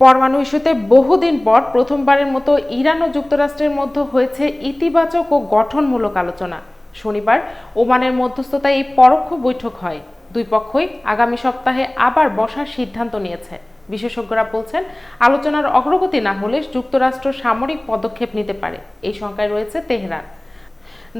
পরমাণু ইস্যুতে বহুদিন পর প্রথমবারের মতো ইরান ও যুক্তরাষ্ট্রের মধ্যে হয়েছে ইতিবাচক ও গঠনমূলক আলোচনা। শনিবার ওমানের মধ্যস্থতায় এই পরোক্ষ বৈঠক হয়। দুই পক্ষই আগামী সপ্তাহে আবার বসার সিদ্ধান্ত নিয়েছে। বিশেষজ্ঞরা বলছেন, আলোচনার অগ্রগতি না হলে যুক্তরাষ্ট্র সামরিক পদক্ষেপ নিতে পারে। এই শঙ্কায় রয়েছে তেহরান।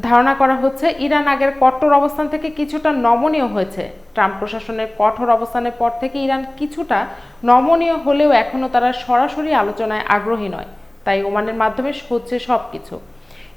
ধারণা করা হচ্ছে ইরান আগের কঠোর অবস্থান থেকে কিছুটা নমনীয় হয়েছে। ট্রাম্প প্রশাসনের কঠোর অবস্থানের পর থেকে ইরান কিছুটা নমনীয় হলেও এখনও তারা সরাসরি আলোচনায় আগ্রহী নয়। তাই ওমানের মাধ্যমে হচ্ছে সব কিছু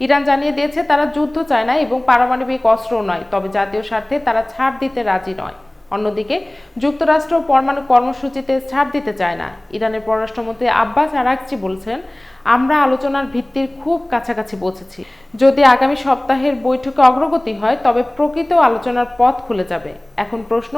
ইরান জানিয়ে দিয়েছে, তারা যুদ্ধ চায় না এবং পারমাণবিক অস্ত্রও নয়, তবে জাতীয় স্বার্থে তারা ছাড় দিতে রাজি নয়। অন্যদিকে, যুক্তরাষ্ট্র পরমাণু কর্মসূচিতে ছাড় দিতে চায় না। ইরানের পররাষ্ট্রমন্ত্রী আব্বাস আরাকচি বলছেন, আমরা আলোচনার ভিত্তির খুব কাছাকাছি পৌঁছেছি। যদি আগামী সপ্তাহের বৈঠকে অগ্রগতি হয়, তবে প্রকৃত আলোচনার পথ খুলে যাবে। এখন প্রশ্ন,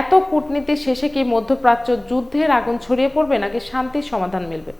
এত কূটনীতি শেষে কি মধ্যপ্রাচ্য যুদ্ধের আগুন ছড়িয়ে পড়বে নাকি শান্তির সমাধান মিলবে?